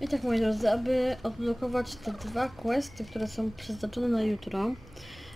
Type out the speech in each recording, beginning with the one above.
I tak moi drodzy, aby odblokować te dwa questy, które są przeznaczone na jutro,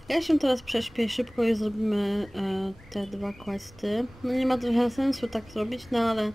ja się teraz prześpię i szybko je zrobimy, e, te dwa questy. No nie ma trochę sensu tak zrobić, no ale e,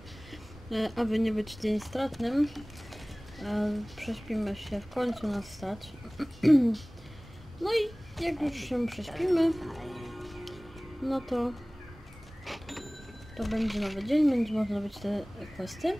aby nie być dzień stratnym, e, prześpimy się, w końcu nas stać. no i jak już się prześpimy, no to to będzie nowy dzień, będzie można robić te questy.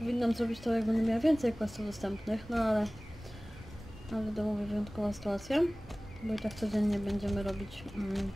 Powinnam zrobić to, jak będę miała więcej questów dostępnych, no ale... Ale wiadomo, wyjątkowa sytuacja. Bo i tak codziennie będziemy robić... Mm,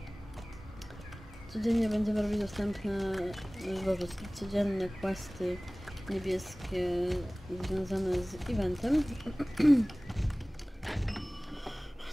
codziennie będziemy robić dostępne... y, Boże, codzienne questy niebieskie związane z eventem.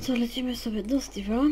Co, lecimy sobie do Steve'a.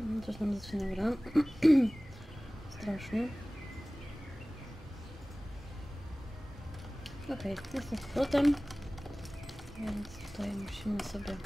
Mm, Coś nam zaczyna gra. Strasznie. Okej, jestem z powrotem. Więc tutaj musimy sobie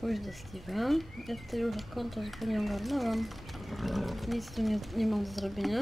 pójść do Steve'a. Ja tutaj już konto zupełnie ogarnęłam. Nic tu nie, nie mam do zrobienia.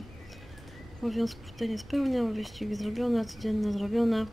Obowiązków tutaj nie spełniam. Wyścigi zrobione, codzienne zrobione.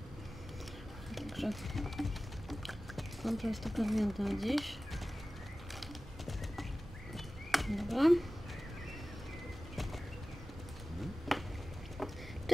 Także konto jest ogarnięte na dziś. Dobra.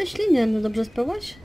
Cześć Linian, no dobrze spałaś?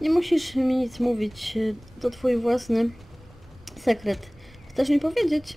Nie musisz mi nic mówić, y, to twój własny sekret. Chcesz mi powiedzieć?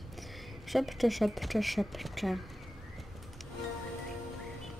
Szepczę, szepczę.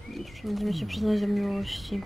Już będziemy się przyznać do miłości.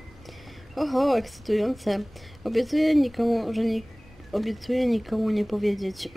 Oho, ekscytujące. Obiecuję nikomu, że ni obiecuję nikomu nie powiedzieć.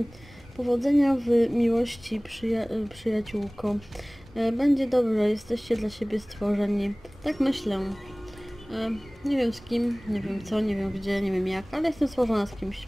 Powodzenia w miłości, przyja przyjaciółko. E, Będzie dobrze, jesteście dla siebie stworzeni. Tak myślę. E, Nie wiem z kim, nie wiem co, nie wiem gdzie, nie wiem jak, ale jestem stworzona z kimś.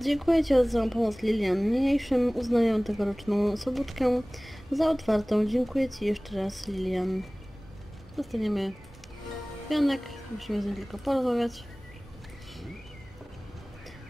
Dziękuję Ci za pomoc Lilian. Niniejszym uznaję tegoroczną sobótkę za otwartą. Dziękuję Ci jeszcze raz Lilian. Dostaniemy pianek, musimy z nim tylko porozmawiać.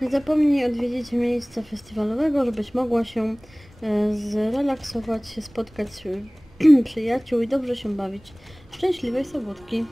Nie zapomnij odwiedzić miejsca festiwalowego, żebyś mogła się e, zrelaksować, spotkać e, przyjaciół i dobrze się bawić. Szczęśliwej sobotki.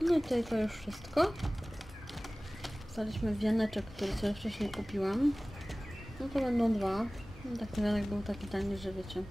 No i tutaj to już wszystko. Dostaliśmy wianeczek, który sobie wcześniej kupiłam. No to będą dwa. No, tak wianek był taki tani, że wiecie.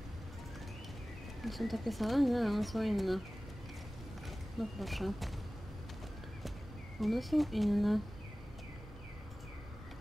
Nie są takie same? Nie, one są inne. No proszę. One są inne.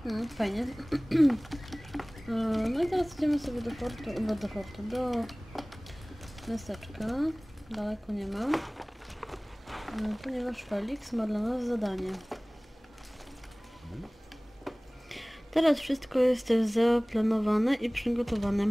No, fajnie. E, No i teraz idziemy sobie do fortu, no do fortu, do miasteczka. Daleko nie ma. E, Ponieważ Felix ma dla nas zadanie. Teraz wszystko jest zaplanowane i przygotowane.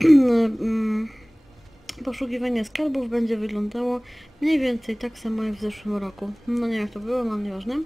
Mm, Poszukiwanie skarbów będzie wyglądało mniej więcej tak samo jak w zeszłym roku. No nie wiem jak to było, mam nieważne.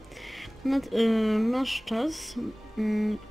Nad, y, masz czas,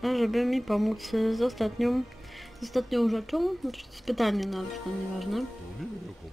y, żeby mi pomóc z ostatnią, z ostatnią rzeczą. Znaczy z pytaniem, no ale to nieważne.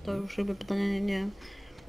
To już jakby pytania nie, nie,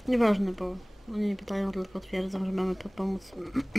nieważne, bo oni nie pytają, tylko twierdzą, że mamy po- pomóc.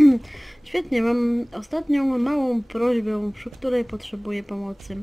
Świetnie, mam ostatnią małą prośbę, przy której potrzebuję pomocy.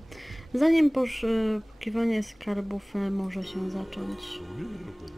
Zanim poszukiwanie skarbów e, może się zacząć.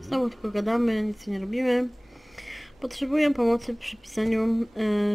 Znowu tylko gadamy, nic nie robimy. Potrzebuję pomocy przy pisaniu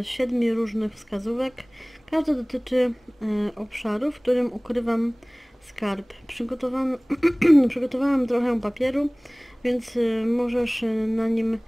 e, siedmiu różnych wskazówek. Każda dotyczy e, obszaru, w którym ukrywam skarb. Przygotowałam trochę papieru, więc e, możesz e, na nim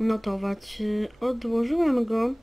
notować. E, Odłożyłam go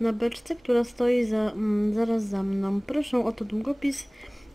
na beczce, która stoi za, mm, zaraz za mną. Proszę o to długopis.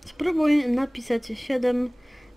Spróbuj napisać 7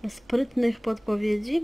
sprytnych podpowiedzi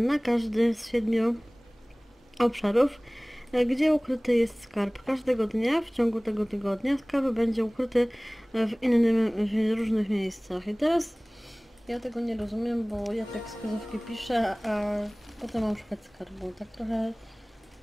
na każdy z siedmiu obszarów, gdzie ukryty jest skarb. Każdego dnia w ciągu tego tygodnia skarb będzie ukryty w innym, w różnych miejscach. I teraz ja tego nie rozumiem, bo ja tak wskazówki piszę, a potem mam szukać skarbu. Tak trochę,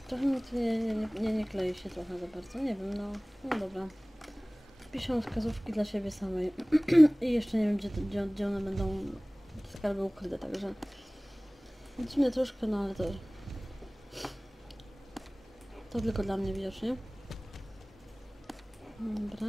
trochę mi to nie, nie, nie, nie klei się trochę za bardzo. Nie wiem, no, no dobra. Piszę wskazówki dla siebie samej. I jeszcze nie wiem, gdzie, gdzie, gdzie one będą skarby ukryte, także Dziwne troszkę, no ale to... To tylko dla mnie widocznie. Dobra.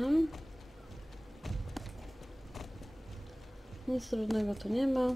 Nic trudnego tu nie ma.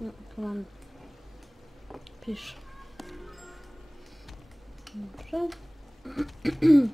No, come on. Pisz. Dobrze.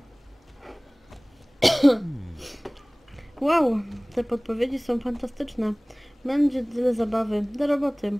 Wow, te podpowiedzi są fantastyczne. Będzie tyle zabawy. Do roboty.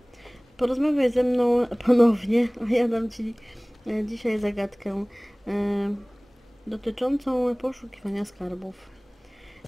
Porozmawiaj ze mną ponownie, a ja dam Ci e, dzisiaj zagadkę e, dotyczącą poszukiwania skarbów.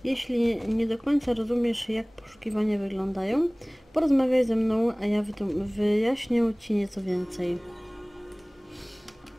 Jeśli nie do końca rozumiesz, jak poszukiwania wyglądają, porozmawiaj ze mną, a ja wyjaśnię Ci nieco więcej.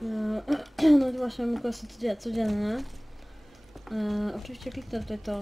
E, No i właśnie codzie- codzienne. Oczywiście kliknę tutaj to,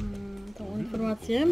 mm, tą informację.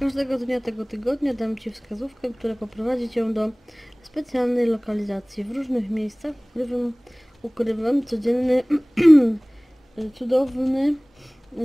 Każdego dnia tego tygodnia dam Ci wskazówkę, która poprowadzi Cię do specjalnej lokalizacji. W różnych miejscach ukrywam, ukrywam codzienny, cudowny,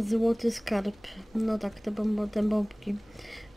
złoty skarb. No tak, te, bombo, te bombki.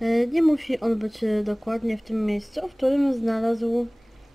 E, Nie musi on być e, dokładnie w tym miejscu, w którym znalazł,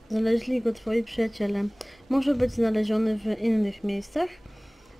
znaleźli go Twoi przyjaciele. Może być znaleziony w innych miejscach,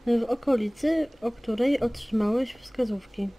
w okolicy, o której otrzymałeś wskazówki.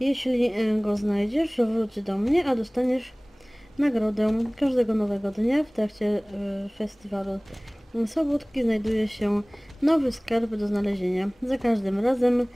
Jeśli e, go znajdziesz, wróć do mnie, a dostaniesz nagrodę każdego nowego dnia w trakcie festiwalu Sobótki znajduje się nowy skarb do znalezienia. Za każdym razem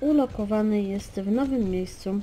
ulokowany jest w nowym miejscu.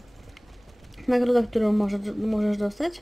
Nagroda, którą możesz, dostać,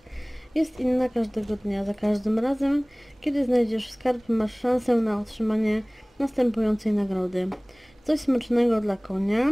jest inna każdego dnia. Za każdym razem, kiedy znajdziesz skarb, masz szansę na otrzymanie następującej nagrody. Coś smacznego dla konia,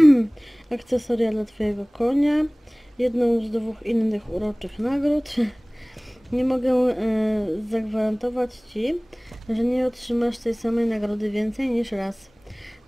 akcesoria dla Twojego konia, jedną z dwóch innych uroczych nagród. Nie mogę e, zagwarantować Ci, że nie otrzymasz tej samej nagrody więcej niż raz.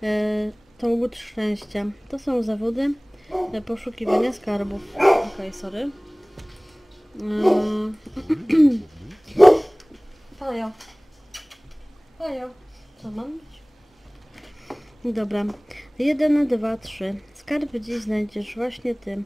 E, to łód szczęścia. To są zawody e, poszukiwania skarbów. Okej, sorry. E, Pajo. Pajo. Co mam być? Dobra. Jeden, dwa, trzy. Skarb dziś znajdziesz właśnie ty.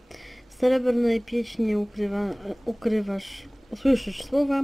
Z srebrnej pieśni ukrywa, ukrywasz, usłyszysz słowa.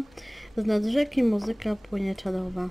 Z nad rzeki muzyka płynie czadowa.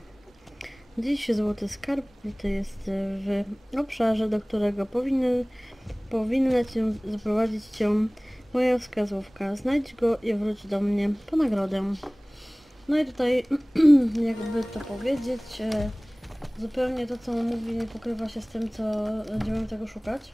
Dziś złoty skarb ukryty jest w obszarze, do którego powinien, powinna cię zaprowadzić cię moja wskazówka. Znajdź go i wróć do mnie po nagrodę. No i tutaj, jakby to powiedzieć, e, zupełnie to, co on mówi, nie pokrywa się z tym, co będziemy tego szukać.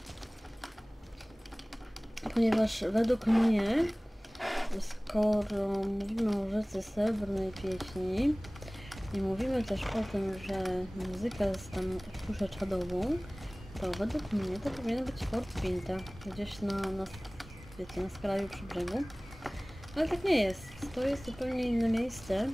Ponieważ według mnie, skoro mówimy o rzece srebrnej pieśni i mówimy też o tym, że muzyka jest tam kuszę czadową, to według mnie to powinien być Fort Pinta, gdzieś na, na, wiecie, na skraju przy brzegu. Ale tak nie jest. To jest zupełnie inne miejsce.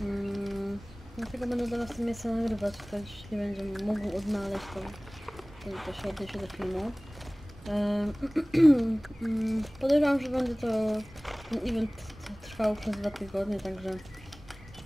Mm, dlatego będę teraz to miejsce nagrywać. Ktoś nie będzie mógł odnaleźć, to, to, to się odniesie do filmu. Mm, Podejrzewam, że będzie to ten event trwał przez dwa tygodnie, także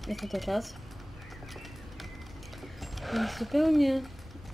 jest na to czas. Więc zupełnie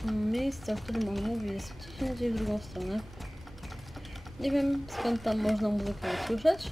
mm, miejsce, o którym on mówi, jest gdzieś indziej w drugą stronę. Nie wiem skąd tam można muzykę usłyszeć.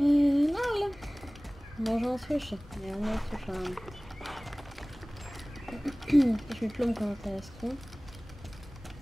Yy, no ale może on słyszy. Ja nie usłyszałam. Ktoś mi plumka na telesku.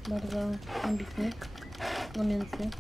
Bardzo ambitny. Namiętny.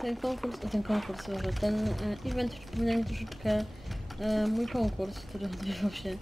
Ten konkurs, ten konkurs, że ten e, event przypomina mi troszeczkę e, mój konkurs, który odbywał się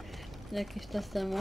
jakiś czas temu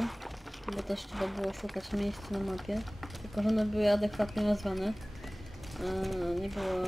bo też trzeba było szukać miejsc na mapie, tylko że one były adekwatnie nazwane. Eee, nie było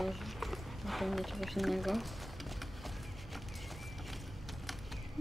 zupełnie czegoś innego.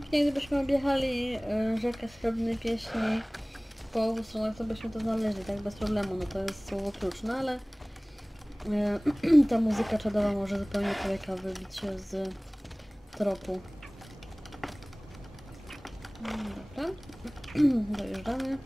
Później gdybyśmy objechali e, rzekę Srebrnej Pieśni po obu stronach, to byśmy to znaleźli, tak bez problemu, no to jest słowo klucz, no ale e, ta muzyka czadowa może zupełnie człowieka wybić się z tropu. Dobra. Dojeżdżamy.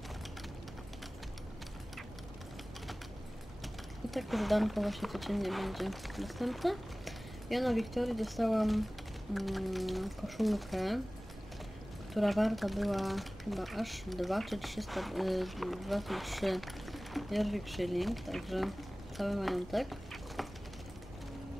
I takie zadanko właśnie codziennie będzie dostępne. Ja na Wiktorii dostałam mm, koszulkę, która warta była chyba aż 2 czy 300, y, 2 czy 3 Jorvik Shilling, także cały majątek.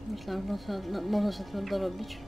Myślałam, że można, no, można się tym dorobić,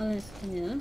ale niestety nie.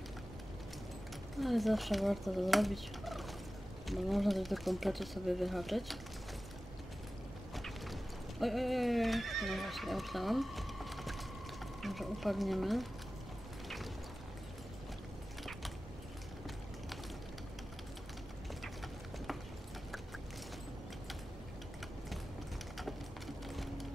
Ale zawsze warto to zrobić, bo można coś do kompletu sobie wyhaczyć. Oj, oj, oj, oj. no właśnie, ja myślałam. Może upadniemy.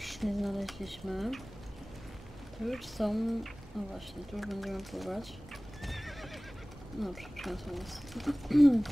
Też nie znaleźliśmy. Tu już są... No właśnie, tu już będziemy pływać. No, przepraszam was.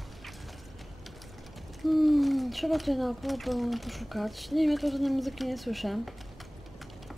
Hmm, trzeba tutaj naokoło po- poszukać. Nie wiem, ja tu żadnej muzyki nie słyszę.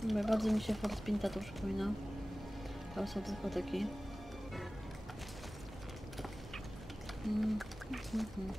Mówię, Bardzo mi się Fort Pinta to przypomina. Tam są dyskoteki. Mm, mhm,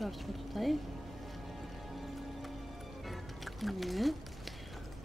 Sprawdźmy tutaj. Nie.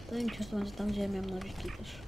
Wydaje mi się, że będzie tam, gdzie ja miałem nawiki też.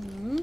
Mhm.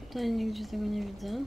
Tutaj nigdzie tego nie widzę.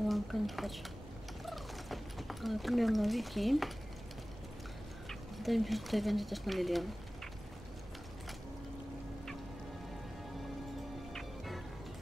Łamka, nie wchodź. Ale tu miałam nawiki. Wydaje mi się, że tutaj będzie też na milion.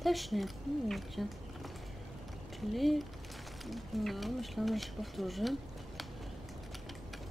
Też nie, no widzicie. Czyli, no, myślałam, że się powtórzy.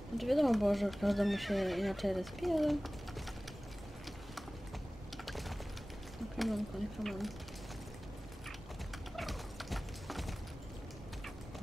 Znaczy wiadomo było, że każdemu się inaczej respi, ale... Okej, mam konie, mam.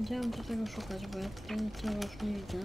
Gdzie mam tego szukać, bo ja tutaj niczego już nie widzę.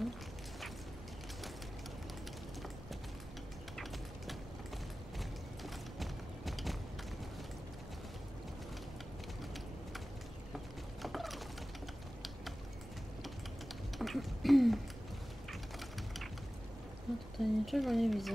No tutaj niczego nie widzę.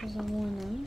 Poza młynem.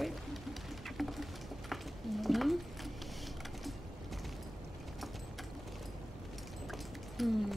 Oj. Dobra. Hmm.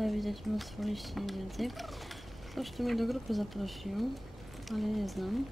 Tutaj widać mnóstwo liści więcej. Ktoś tu mnie do grupy zaprosił, ale nie znam.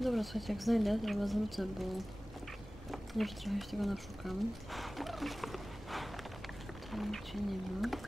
Dobra, słuchajcie, jak znajdę, to chyba zwrócę, bo może trochę się tego naszukam. Tam cię nie ma.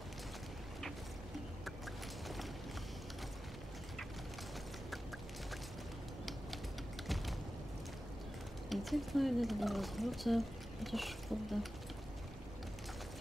Jak znajdę, to dobra, zwrócę. Chociaż kurde.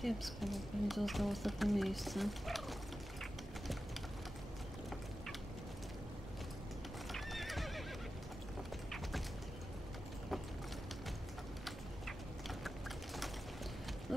Kiepsko, bo pewnie to zostało ostatnie miejsce.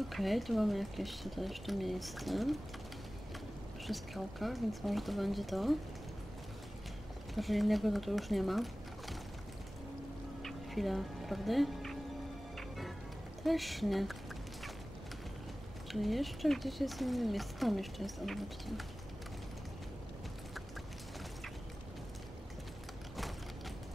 Okej, tu mamy jakieś tutaj jeszcze miejsce przy skałkach, więc może to będzie to. Może innego to tu już nie ma. Chwila, prawdy? Też nie. Czy jeszcze gdzieś jest inne miejsce? Tam jeszcze jest, zobaczcie.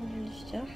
W liściach?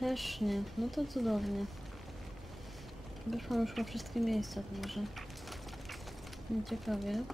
Też nie. No to cudownie. Wyszłam już na wszystkie miejsca, także nieciekawie.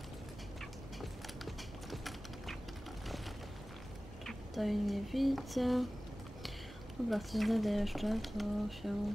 Tutaj nie widzę. Dobra, coś znajdę jeszcze, to się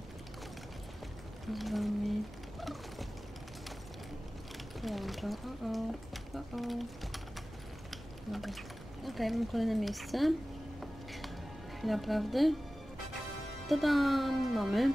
z wami połączę. O, o, o, o. Dobra. Okej, mam kolejne miejsce. Chwila prawdy. Tada! Mamy.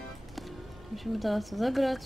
Musimy teraz to zebrać.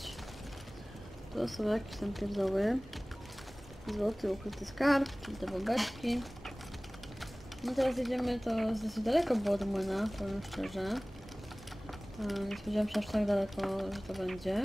To są jakieś tam pierdoły. Złoty ukryty skarb, czyli te bobeczki. No teraz jedziemy, to dosyć daleko było do młyna, powiem szczerze. E, Nie spodziewałam się aż tak daleko, że to będzie.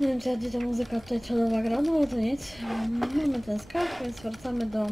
Nie wiem, czy gdzie ta muzyka tutaj celowa gra, no ale to nic. Mamy ten skarb, więc wracamy do...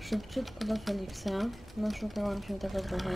Szybciutko do Feliksa. Naszukałam się tego trochę.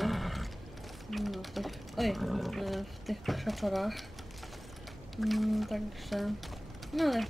No, w tych... Oj! e, W tych krzaczorach. Mm, Także... No ale...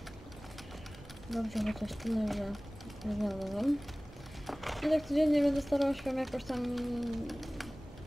Dobrze chociaż tyle, że nie znalazłam. I tak codziennie będę starała się wam jakoś tam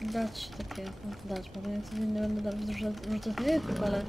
dać takie, no, dać, może nie codziennie będę dać wrzucać na YouTube, ale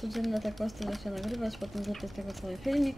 codzienne tak staram się nagrywać, potem zrobię z tego cały filmik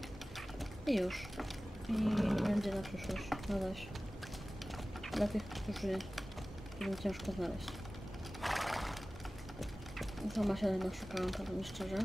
i już. I będzie na przyszłość, na razie. Dla tych, którzy którym ciężko znaleźć. Sama się szukałam, powiem szczerze.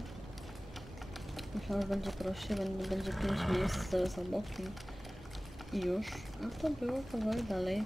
Myślałam, że będzie prościej, będzie, będzie 5 miejsc zaraz obok i, już. A to było kawałek dalej.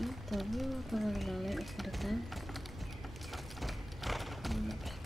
I to było kawałek dalej, ukryte. No Dobrze.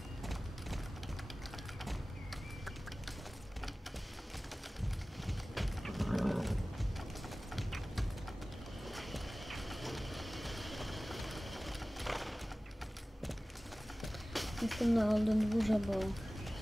Jestem na Olden Górze, bo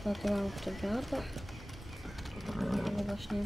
startowałam w czempionatach. Ale właśnie...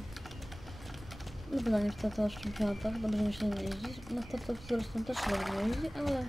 No chyba nie startowałam w czempionatach, dobrze mi się nie jeździć. Na startach zresztą też dobrze jeździ, ale...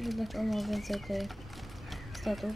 Jednak on ma więcej tej statów.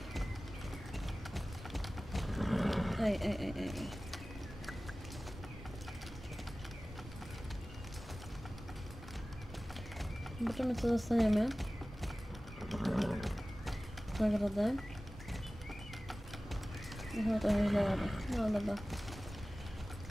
Ej, ej, ej. ej. Zobaczymy co dostaniemy. Nagrodę. No to nie źle jadę. No dobra.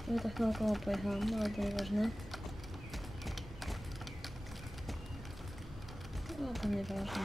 Ja tak naokoło pojechałam, no ale to nieważne. No to nieważne.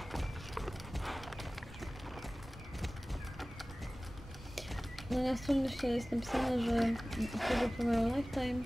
No na stronie jeszcze jest napisane, że osoby, które mają lifetime,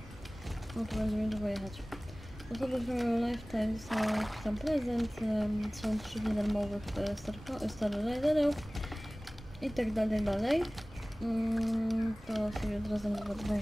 no to będzie mi długo jechać. Osoby, które mają lifetime dostaną jakiś tam prezent, są trzy dni darmowych e, Star, Star Riderów i tak dalej, dalej. Mm, to sobie od razu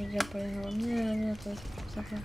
gdzie ja pojechałam. Nie, nie, to jest masakra.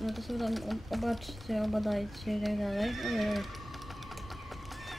No to sobie tam obaczcie, obadajcie i tak dalej. Ojej.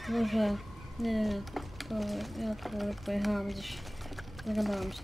Boże, nie, to ja tu pojechałam gdzieś, zagadałam się.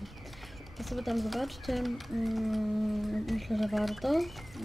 To sobie tam zobaczcie, mm, myślę, że warto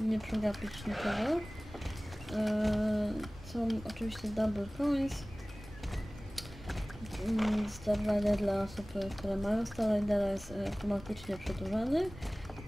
nie przegapić niczego. Eee, są oczywiście double coins. Star Rider dla osób, które mają Star Ridera jest e, automatycznie przedłużany,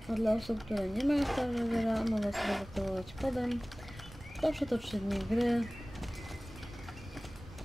a dla osób, które nie mają Star Ridera mogą sobie zaktywować kodem. Zawsze to 3 dni gry.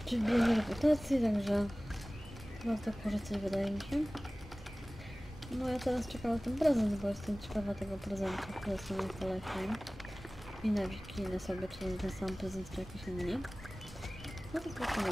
Czy wbijanie reputacji, także warto korzystać wydaje mi się. No ja teraz czekam na ten prezent, bo jestem ciekawa tego prezentu, który jest na Lifetime. I na Wiki, na sobie, czy ten sam prezent, czy jakiś inny. No to zobaczymy,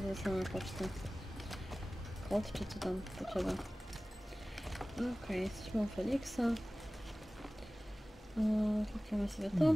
dostanę pocztę. Kod, czy co tam potrzeba. Okej, jesteśmy u Felixa. Eee, Klikamy sobie to.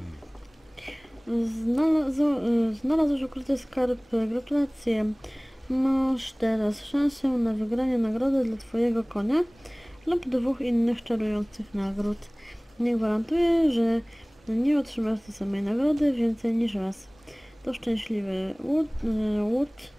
Znalazł, e, znalazłeś ukryty skarb. Gratulacje. Masz teraz szansę na wygranie nagrody dla Twojego konia lub dwóch innych czarujących nagród. Nie gwarantuję, że nie otrzymasz tej samej nagrody więcej niż raz. To szczęśliwy łód. e, łód.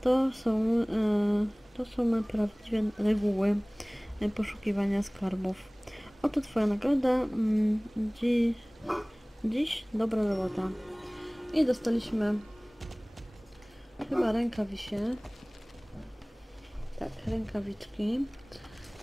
To są, e, to są prawdziwe reguły e, poszukiwania skarbów. Oto Twoja nagroda. Mm, Dziś, dziś dobra robota. I dostaliśmy chyba rękawisie. Tak, rękawiczki.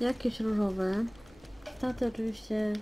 Jakieś różowe. Staty oczywiście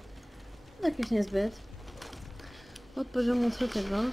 jakieś niezbyt. Od poziomu trzeciego.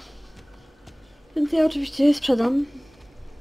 Więc ja oczywiście je sprzedam.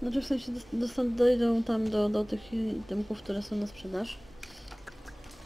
Znaczy w sensie dojdą tam do, do tych itemków, które są na sprzedaż.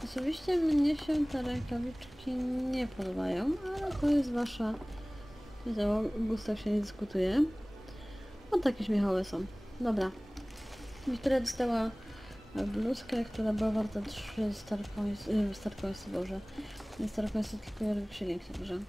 Osobiście mnie się te rękawiczki nie podobają, ale to jest wasza... Wiecie, o gustach się nie dyskutuje. O takie śmiechowe są. Dobra. Wiktoria dostała bluzkę, która była warta 3 star coins, y, star coins, boże. Nie star coins, tylko Shilling, także.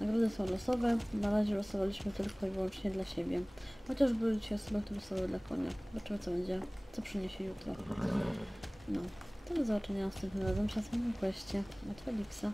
Nagrody są losowe, na razie losowaliśmy tylko i wyłącznie dla siebie. Chociaż były dzisiaj osoby, które losowały dla konia. Zobaczymy co będzie, co przyniesie jutro. No, to do zobaczenia następnym razem, czasem na kwestie od Felixa.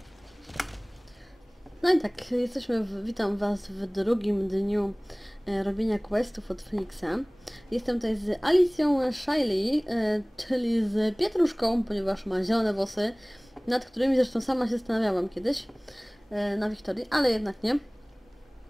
No i tak, jesteśmy, w, witam Was w drugim dniu e, robienia questów od Felixa. Jestem tutaj z Alicją Shiley, e, czyli z Pietruszką, ponieważ ma zielone włosy, nad którymi zresztą sama się zastanawiałam kiedyś na Wiktorii, ale jednak nie.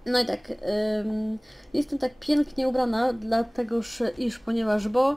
No i tak, jestem tak pięknie ubrana, dlatego iż, ponieważ, bo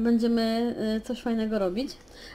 będziemy y, coś fajnego robić.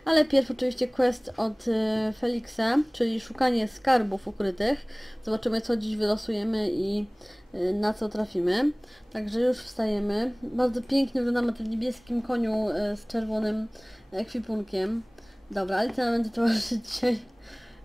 Ale pierw oczywiście quest od y, Felixa, czyli szukanie skarbów ukrytych. Zobaczymy co dziś wylosujemy i na co trafimy. Także już wstajemy. Bardzo pięknie wyglądamy na tym niebieskim koniu z czerwonym ekwipunkiem. Dobra, Alicja będzie towarzyszyć dzisiaj.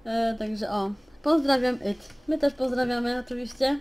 E, także o, pozdrawiam It. My też pozdrawiamy oczywiście.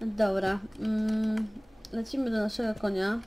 Dobra, mm, lecimy do naszego konia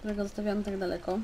którego zostawiamy tak daleko.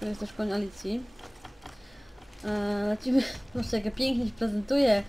Tu jest też koń Alicji. Eee, lecimy, proszę jak pięknie się prezentuje.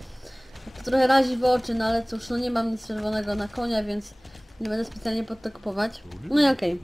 Trochę razi w oczy, no ale cóż, no nie mam nic czerwonego na konia, więc nie będę specjalnie pod to kupować. No i okej. Okay.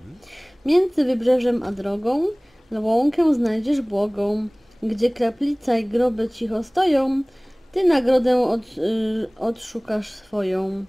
Między wybrzeżem a drogą łąkę znajdziesz błogą, gdzie kraplica i groby cicho stoją, ty nagrodę od, y, odszukasz swoją.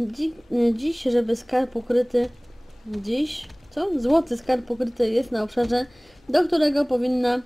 Dzi, dziś, żeby skarb ukryty, dziś co? Złoty skarb pokryty jest na obszarze, do którego powinna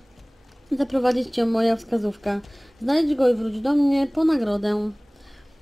zaprowadzić Cię moja wskazówka. Znajdź go i wróć do mnie po nagrodę.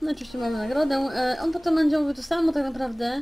No oczywiście mamy nagrodę. E, on potem będzie mówił to samo tak naprawdę.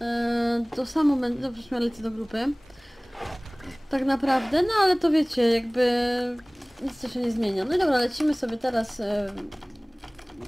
E, to samo będzie... Dobrze, lecę do grupy. Tak naprawdę, no ale to wiecie, jakby nic się nie zmienia. No i dobra, lecimy sobie teraz, e,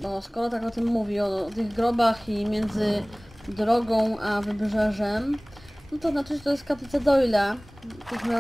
bo skoro tak o tym mówi, o, o tych grobach i między drogą a wybrzeżem, no to znaczy, że to jest kaplica Doyla.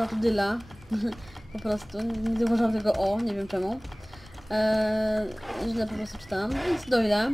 Tu Dyla. po prostu. Nie zauważyłam tego O, nie wiem czemu. Eee, źle po prostu czytałam. Więc Doyla.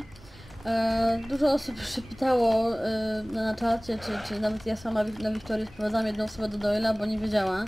Eee, dużo osób się pytało e, na czacie, czy, czy nawet ja sama na Wiktorii sprowadzałam jedną osobę do Doyla, bo nie wiedziała.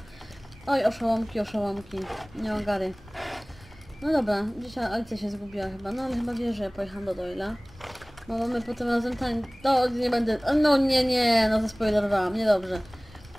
Oj, oszołomki, oszołomki. Nie mam gary. No dobra, dzisiaj Alicja się zgubiła chyba, no ale chyba wie, że ja pojechałam do Doyla. Bo mamy potem razem tań... No, nie będę... No nie, nie, no zaspoilerowałam, niedobrze.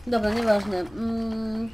Dobra, nieważne. Mm...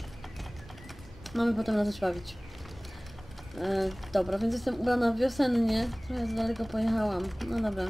Mamy potem razem się bawić. E, dobra, więc jestem ubrana wiosennie. Trochę za daleko pojechałam. No dobra.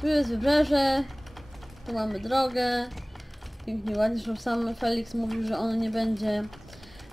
Tu jest wybrzeże. Tu mamy drogę. Pięknie, ładnie. Zresztą sam Felix mówił, że on nie będzie...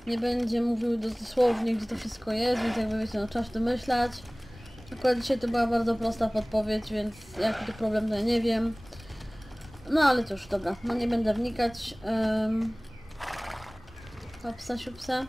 Nie będzie mówił dosłownie, gdzie to wszystko jest, więc jakby wiecie, no trzeba się domyślać. Akurat dzisiaj to była bardzo prosta podpowiedź, więc jaki to problem, to ja nie wiem. No ale cóż, dobra, no nie będę wnikać. Um, hopsa, siupsa.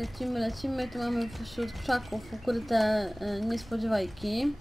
Lecimy, lecimy. Tu mamy wśród krzaków ukryte y, niespodziewajki.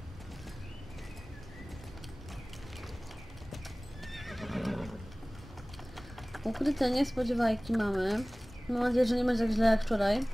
Ukryte niespodziewajki mamy. Mam nadzieję, że nie będzie tak źle jak wczoraj. Yy,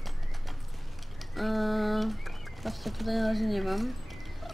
Patrzcie, tutaj na razie nie mam.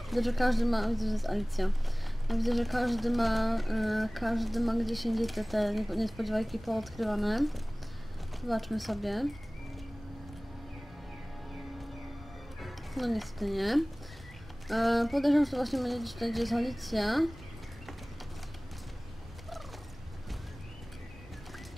Widzę, że każdy ma... Widzę, że jest Alicja. Widzę, że każdy ma... Yy, każdy ma gdzieś indziej te, te niespodziewajki poodkrywane. Zobaczmy sobie. No niestety nie. Yy, podejrzewam, że to właśnie będzie gdzieś tutaj, gdzie jest Alicja.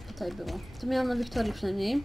Tutaj było. To miałam na Wiktorii przynajmniej.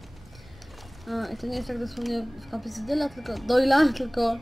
A, i to nie jest tak dosłownie w kaplicy Dyla, tylko Doyla, tylko...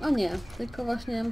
O nie, tylko właśnie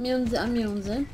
między a między.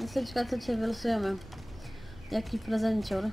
Jestem ciekawa, co dzisiaj wylosujemy. Jaki prezencior.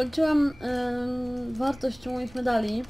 Policzyłam yy, wartość moich medali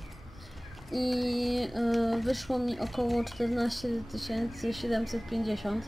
i yy, wyszło mi około 14 750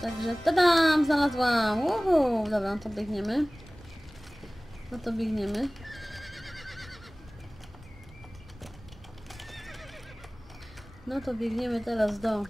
Także tadam, znalazłam! Uhu! Dobra, no to biegniemy. No to biegniemy. No to biegniemy teraz do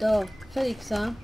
do Felixa.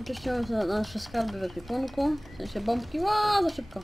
Oczywiście mamy nasze skarby w ekwipunku. W sensie bombki. Ła, za szybko.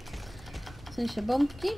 W sensie bombki.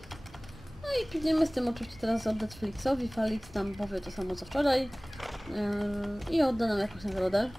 No i biegniemy z tym oczywiście teraz od Netflixowi. Felix nam powie to samo co wczoraj. Yy, I odda nam jakąś nagrodę.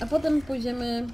A potem pójdziemy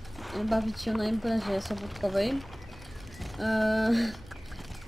bawić się na imprezie sobotkowej. Yy,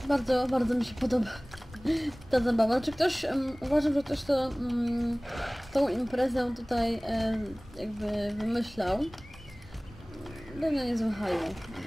bardzo, bardzo mi się podoba ta zabawa. Czy ktoś, um, uważam, że ktoś to, um, tą imprezę tutaj jakby wymyślał. Pewnie nie złychają.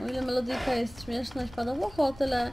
O ile melodyjka jest śmieszna i wpada w ucho, o tyle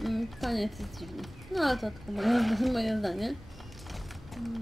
mm, taniec jest dziwny. No ale to tylko moje, moje zdanie.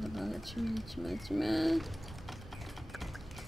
Dobra, lecimy, lecimy, lecimy.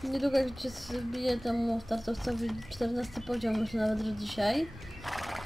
Niedługo jak się zbije temu startowcowi 14 poziom, myślę nawet, że dzisiaj.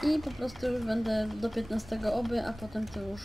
I po prostu już będę do 15 oby, a potem to już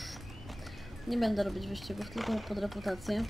nie będę robić wyścigów, tylko pod reputację.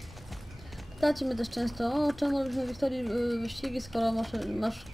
Pytacie mnie też często, o czemu robimy Wiktorii y, wyścigi, skoro masz, masz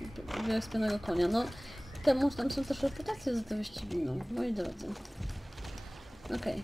wyekspionego konia. No, temu tam są też reputacje za te wyścigi, no, moi drodzy. Okej.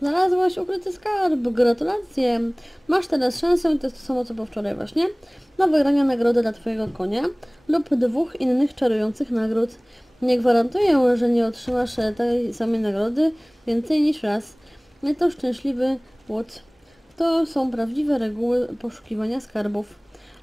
Znalazłaś ukryty skarb, gratulacje! Masz teraz szansę, i to jest to samo co po wczoraj właśnie, na wygranie nagrody dla Twojego konia lub dwóch innych czarujących nagród. Nie gwarantuję, że nie otrzymasz e, tej samej nagrody więcej niż raz. Nie to szczęśliwy łód. To są prawdziwe reguły poszukiwania skarbów.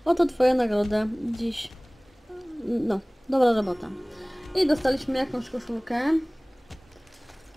Oto Twoja nagroda dziś. No, dobra robota. I dostaliśmy jakąś koszulkę.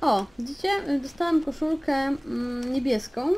O, widzicie? Dostałam koszulkę mm, niebieską,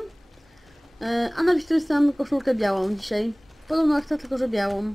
e, a na Wiktorii dostałam koszulkę białą dzisiaj. Podobno jak ta, tylko że białą.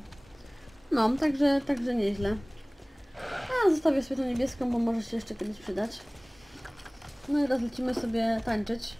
No, także, także nieźle. A, zostawię sobie tą niebieską, bo może się jeszcze kiedyś przydać. No i teraz lecimy sobie tańczyć.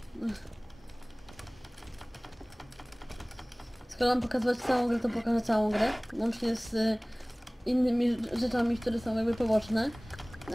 Skoro mam pokazywać całą grę, to pokażę całą grę. Łącznie z y, innymi rzeczami, które są jakby poboczne.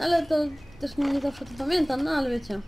Ale to też nie zawsze to pamiętam, no ale wiecie.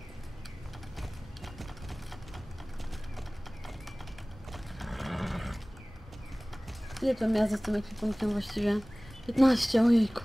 Ile to miała z tym ekwipunkiem właściwie? 15, ojejku.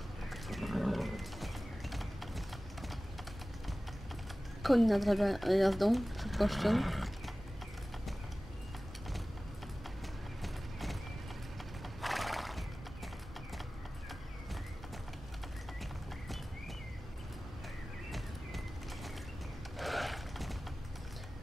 Koń nadrabia e, jazdą, szybkością.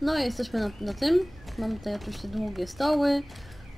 No i jesteśmy na, na tym. Mamy tutaj oczywiście długie stoły.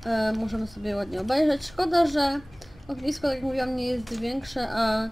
E, możemy sobie ładnie obejrzeć. Szkoda, że ognisko, tak jak mówiłam, nie jest większe, a,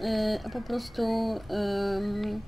e, a po prostu em,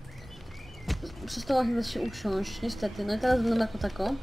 przy stołach nie da się usiąść, niestety. No i teraz będę jako tako,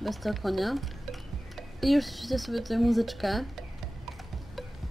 bez tego konia. I już słyszycie sobie tutaj muzyczkę.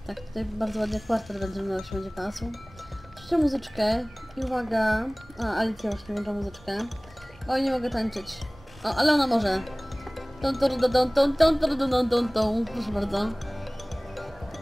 Tak, tutaj bardzo ładnie kwartet będzie miał się będzie pasł. Słyszycie muzyczkę i uwaga... A, Alicja właśnie włącza muzyczkę. Oj, nie mogę tańczyć. O, ale ona może. Ton, ton, ton, ton, ton, ton, ton, ton, ton. Proszę bardzo.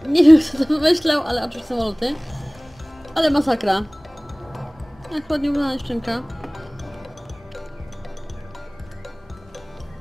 Nie wiem kto to wymyślał, ale oczywiście samoloty. Ale masakra. Jak ładnie ubrana dziewczynka.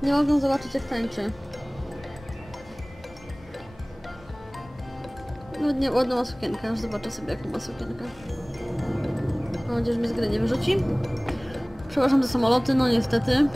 Nie mogę zobaczyć jak tańczy. Ładnie, ładna ma sukienkę, zobaczę sobie jaką ma sukienkę. Mam nadzieję, że mnie z gry nie wyrzuci. Przepraszam te samoloty, no niestety.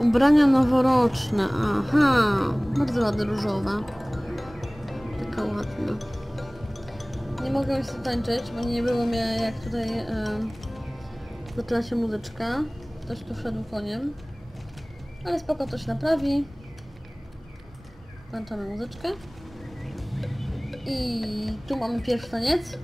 Ubrania noworoczne, aha. Bardzo ładna różowa. Taka ładna. Nie mogę już tańczyć, bo nie było mnie jak tutaj e, zaczęła się muzyczka. Ktoś tu wszedł koniem. Ale spoko, się naprawi. Włączamy muzyczkę. I tu mamy pierwszy taniec.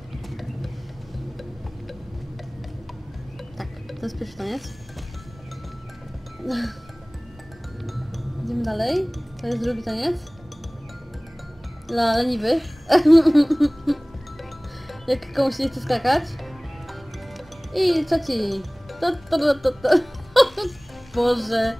To jest pierwszy taniec. Idziemy dalej. To jest drugi taniec. Dla leniwych. Jak komuś nie chce skakać. I trzeci. To, to, to, to, to. Boże.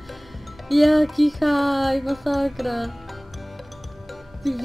Jaki haj, masakra. W.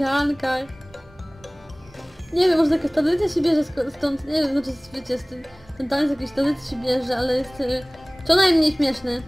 Nie wiem, może jakaś tradycja się bierze sk- stąd, nie wiem, znaczy wiecie, z tym, ten taniec jakiejś tradycji się bierze, ale jest y, co najmniej śmieszny.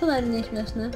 Co najmniej śmieszny.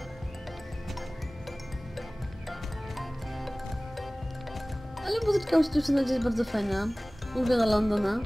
Ale muzyczka muszę tu przyznać, jest bardzo fajna. Ulubiona Londona.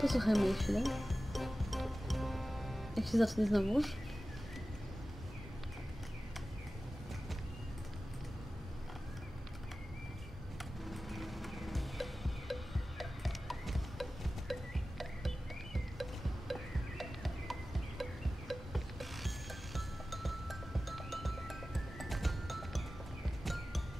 Posłuchajmy jej chwilę. Jak się zacznie znowuż.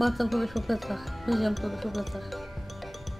Macam kogoś po plecach. Widziałam kogoś po plecach.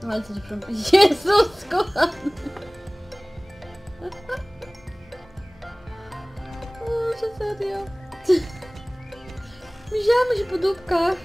No ale co ci przypomina? Jezus, kochany! Boże, serio. Widziałamy się po dupkach.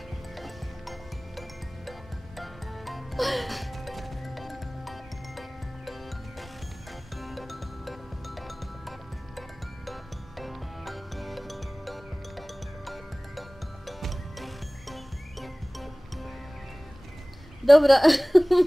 Dobra,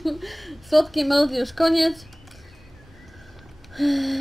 słodkiej melodii już koniec.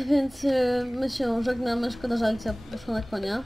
Więc y, my się żegnamy. Szkoda, że Alicja poszła na konia.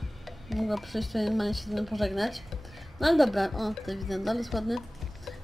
Mogła przyjść tutaj normalnie się z mną pożegnać. No ale dobra, o tutaj widzę, dalej jest ładny.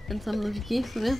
Ten sam w sumie.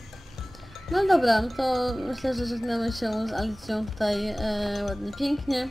No dobra, no to myślę, że żegnamy się z Alicją tutaj e, ładnie, pięknie.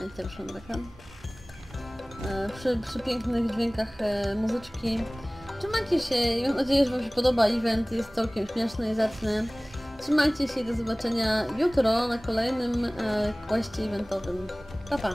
Alicja wyszła na ekran. E, przy, przy pięknych dźwiękach e, muzyczki. Trzymajcie się mam nadzieję, że Wam się podoba. Event jest całkiem śmieszny i zacny. Trzymajcie się i do zobaczenia jutro na kolejnym e, eventowym. Pa, pa.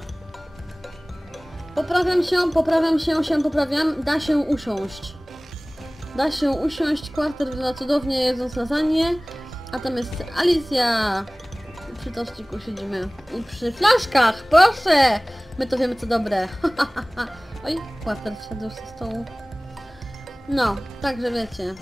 Poprawiam się, poprawiam się, się poprawiam. Da się usiąść. Da się usiąść, kwarter wygląda cudownie jedząc lasagne. A tam jest Alicja. Przy tościku siedzimy. I przy flaszkach, proszę! My to wiemy co dobre. Oj, kwarter wszedł ze stołu. No, także wiecie.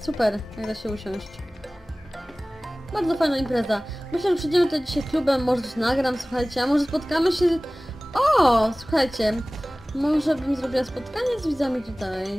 Super, jak da się usiąść. Bardzo fajna impreza. Myślę, że przyjdziemy tutaj dzisiaj klubem, może coś nagram, słuchajcie, a może spotkamy się... O, słuchajcie, może bym zrobiła spotkanie z widzami tutaj.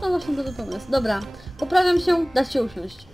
To właśnie dobry pomysł. Dobra, poprawiam się, da się usiąść.